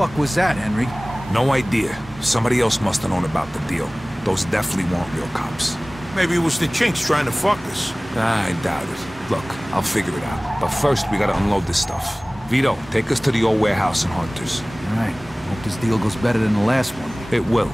What the fuck was that, Henry? No idea. Somebody else must have known about the deal. Those definitely weren't real cops. Maybe it was the chinks trying to fuck us. I doubt it. Look, I'll figure it out. But first, we gotta unload this stuff. Vito, take us to the old warehouse in Hunters. All right. Hope this deal goes better than the last one. It will.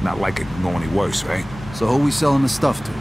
Not like it can go any worse, right? So who we selling the stuff to?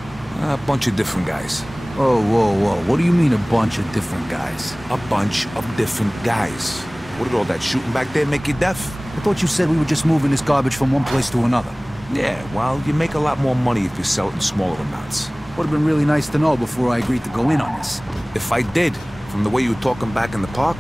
A bunch of different guys. Oh, whoa, whoa. What do you mean a bunch of different guys? A bunch of different guys. What did all that shooting back there make you deaf? I thought you said we were just moving this garbage from one place to another. Yeah, well, you make a lot more money if you sell it in smaller amounts. Would have been really nice to know before I agreed to go in on this. If I did, from the way you were talking back in the park,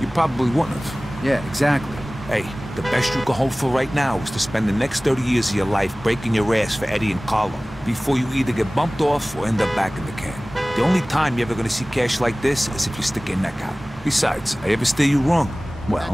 you probably wouldn't have. Yeah, exactly. Hey, the best you can hope for right now is to spend the next 30 years of your life breaking your ass for Eddie and Carlo before you either get bumped off or end up back in the can. The only time you're ever gonna see cash like this is if you stick your neck out. Besides, I ever steer you wrong? Well,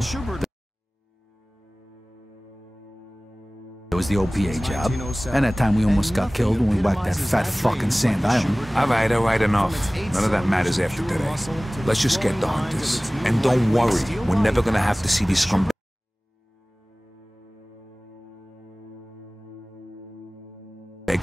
it was the OPA job. And that time we almost got killed when we whacked that fat fucking Sand Island. All right, all right, enough. None of that matters after today. Let's just get the hunters. And don't worry, we're never gonna have to see these scumbags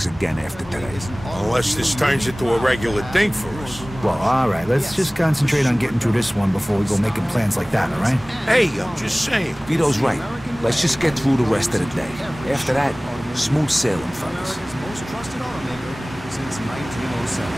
again after today. Unless this turns into a regular thing for us. Well, all right, let's just concentrate on getting through this one before we go making plans like that, all right? Hey, I'm just saying. Vito's right. Let's just get through the rest of the day. After that, smooth sailing, fellas. Most trusted automaker since 1907.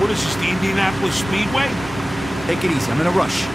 What is this, the Indianapolis Speedway? Take it easy, I'm in a rush.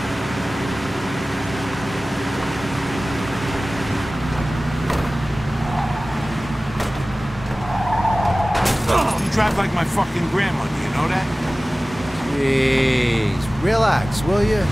You drive like my fucking grandmother, you know that? Jeez, relax, will you?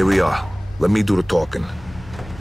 Here we are. Let me do the talking.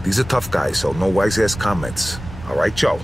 These are tough guys, so no wise-ass comments. All right, Joe?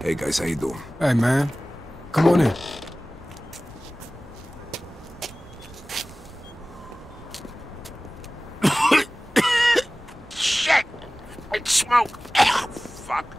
Hey, guys, how you doing? Hey, man. Come on in. Shit! It's smoke! Ah, fuck.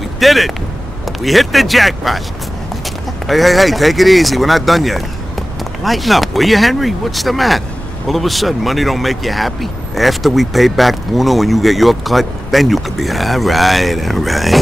we did it! We hit the jackpot! Hey, hey, hey, take it easy. We're not done yet. Lighten up, will you, Henry? What's the matter? All of a sudden, money don't make you happy? After we pay back Bruno and you get your cut, then you could be happy. All right, all right.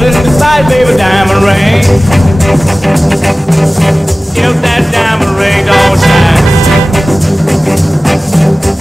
Listen decide, baby, diamond ring. If that diamond ring don't shine,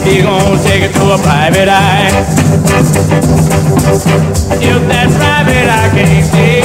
he gonna take it to a private eye. If that private eye can't see,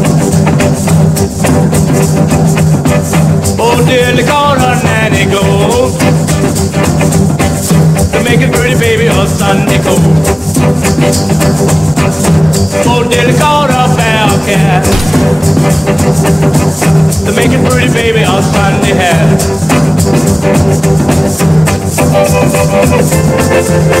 Gracias.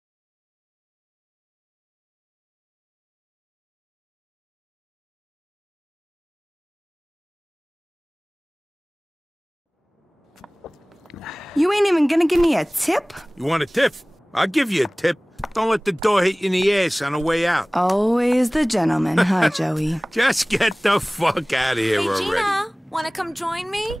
You ain't even gonna give me a tip? You want a tip? I'll give you a tip. Don't let the door hit you in the ass on the way out. Always the gentleman, huh, Joey? Just get the fuck out of here Hey, already. Gina, wanna come join me?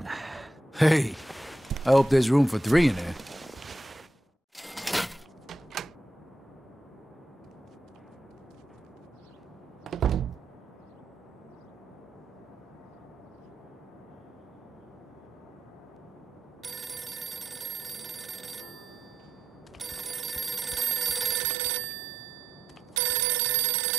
Hey, I hope there's room for three in there.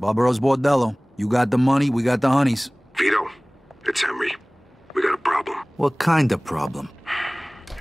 Barbaro's Bordello. You got the money, we got the honeys. Vito, it's Henry. We got a problem. What kind of problem?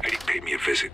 Eddie paid me a visit.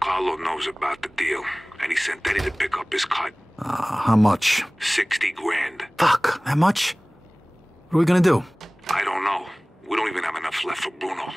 Carlo knows about the deal, and he sent Eddie to pick up his cut. Uh, how much? 60 grand. Fuck, that much? What are we gonna do? I don't know. We don't even have enough left for Bruno.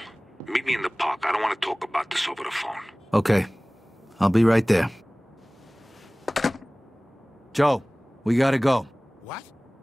Meet me in the park. I don't want to talk about this over the phone. Okay, I'll be right there. Joe, we gotta go.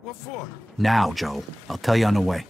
What? What for? Now, Joe. I'll tell you on the way.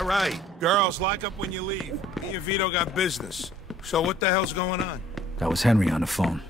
All right, girls, lock up when you leave. Me and Vito got business. So what the hell's going on? That was Henry on the phone.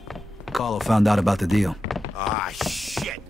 Carlo found out about the deal. Ah, shit.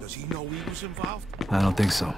Does he know he was involved? I don't think so.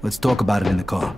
Let's talk about it in the car.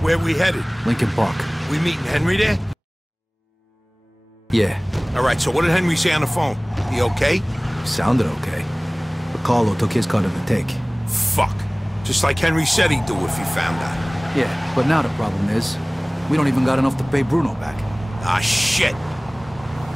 Where we headed? Lincoln Park. We meeting Henry there? Yeah, All right, so what did Henry say on the phone? He okay? sounded okay. But Carlo took his cut of the take. Fuck. Just like Henry said he'd do if he found out. Yeah, but now the problem is, We don't even got enough to pay Bruno back. Ah, shit.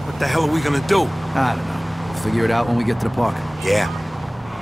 What the hell are we gonna do? I don't know. We'll figure it out when we get to the park. Yeah.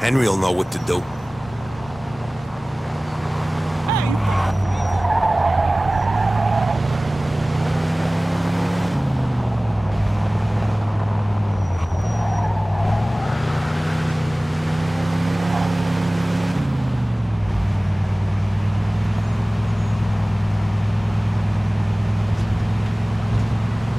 Henry will know what to do.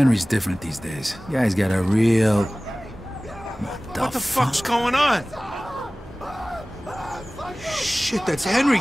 Henry's different these days. Guy's got a real... What the fuck's going on? Shit, that's Henry!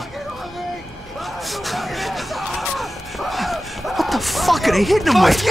What the fuck are they hitting him with?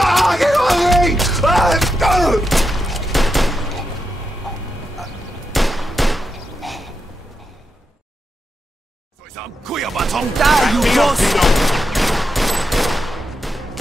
Die, you lost!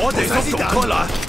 我哋都懂开啦。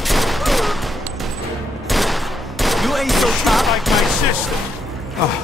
You ain't so tough like my sister. Ah,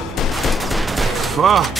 fuck.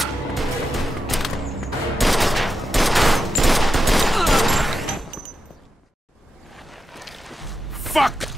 Fuck!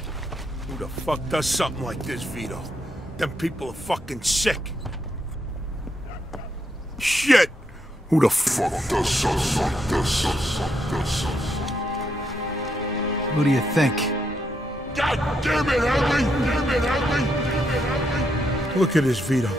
Who the fuck does something like this, Vito? Them people are fucking sick. Shit! Who the fuck does something like this? Who do you think? God damn it, Henry! Damn it, Henry! Damn it, Henry! Look at this, Vito.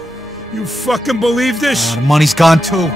You fucking believe this? The money's gone too.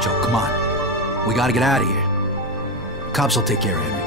Joe, come on. We gotta get out of here. Cops will take care of Henry.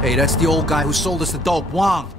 Hey, that's the old guy who sold us the dope, Wong.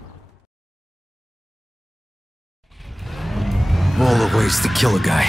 Of all the ways to kill a guy.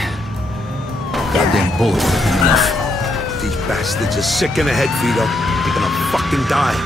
Goddamn bullet would have been enough. These bastards are sick in the head, Vito. They're gonna fucking die.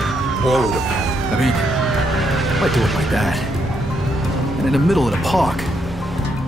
All of them. I mean, why do it like that? And in the middle of the park.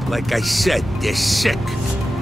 Like I said, they're sick.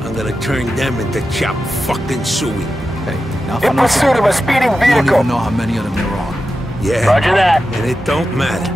I'm gonna turn them into chopped fucking suey. Hey, now In pursuit of a speeding You don't even know how many of them there are. Yeah. Roger that. And it don't matter.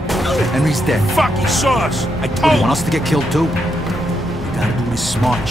Henry's dead. Fuck, he saw us. I What, told you him. want us to get killed too? Gotta do smart.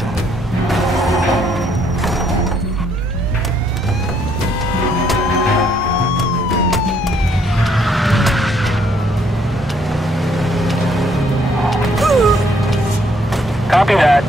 Copy that.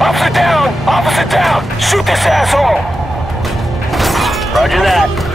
Officer down! Officer down! Shoot this asshole! Roger that.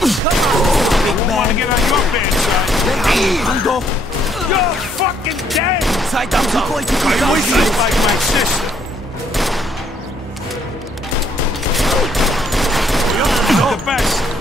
Come on, wanna get on your. You're fucking dead. I like my sister. You're the best.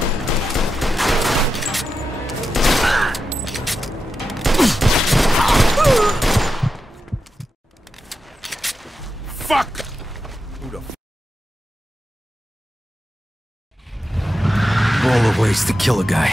Of ways to kill a guy.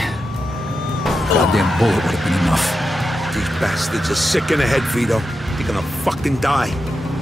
Goddamn bullet would have been enough. These bastards are sick in the head, Vito. They're gonna fucking die.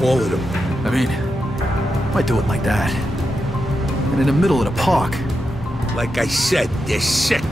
All of them. I mean, why do it like that? And in the middle of the park. Like I said, they're sick.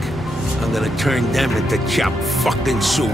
I'm gonna turn them into chop fucking suey.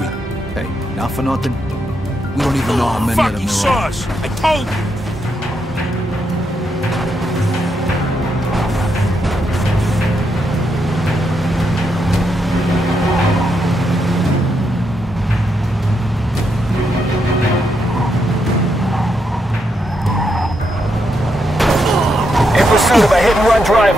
Hey, not for nothing. We don't even know how oh, many of Fuck, them he there saw are. us. I told you.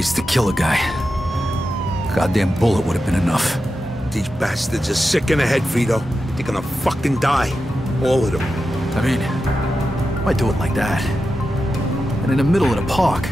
To kill a guy. Goddamn bullet would have been enough. These bastards are sick in the head, Vito. They're gonna fucking die. All of them. I mean, why do it like that? And in the middle of the park.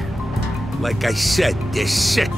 Like I said, they're sick.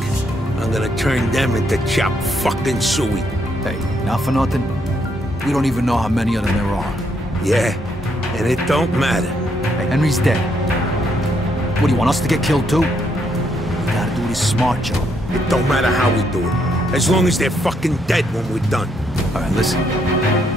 I'm gonna turn them into chop fucking suey. Hey, not for nothing. We don't even know how many of them there are. Yeah, and it don't matter. Hey, Henry's dead. What do you want us to get killed too? We gotta do this smart, Joe. It don't matter how we do it. As long as they're fucking dead when we're done. All right, listen.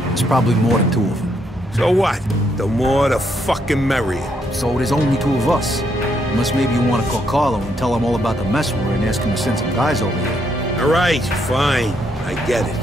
There's probably more than two of them. So what? The more the fucking merrier. So there's only two of us. Unless maybe you want to call Carlo and tell him all about the mess we're in and ask him to send some guys over here. All right, fine. I get it.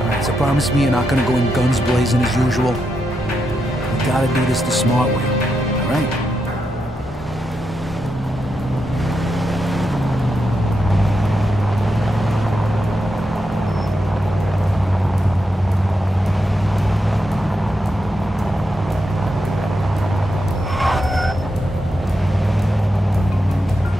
All right, so promise me you're not gonna go in guns blazing as usual. We gotta do this the smart way. All right?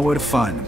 Know where to find him.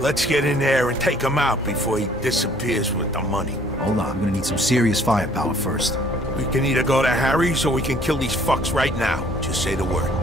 Let's get in there and take him out before he disappears with the money. Hold on, I'm gonna need some serious firepower first. We can either go to Harry's or we can kill these fucks right now. Just say the word.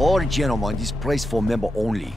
Sorry, gentlemen, this place for member only.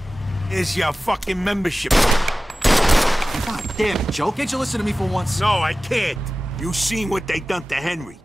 Here's your fucking membership. God damn it, Joe. Can't you listen to me for once? No, I can't. You seen what they done to Henry.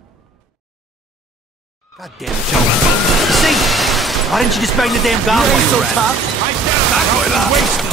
God damn it, Joe. See? Why didn't you just bang the damn while you so were at it? tough. Right down. That's what I'm wasting.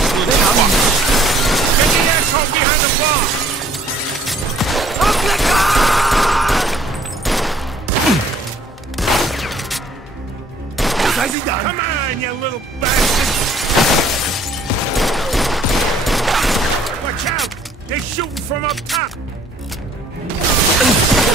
Get the asshole behind the bar. He done? Come on, you little bastard! Watch out! They're shooting from up top!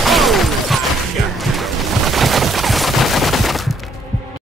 oh!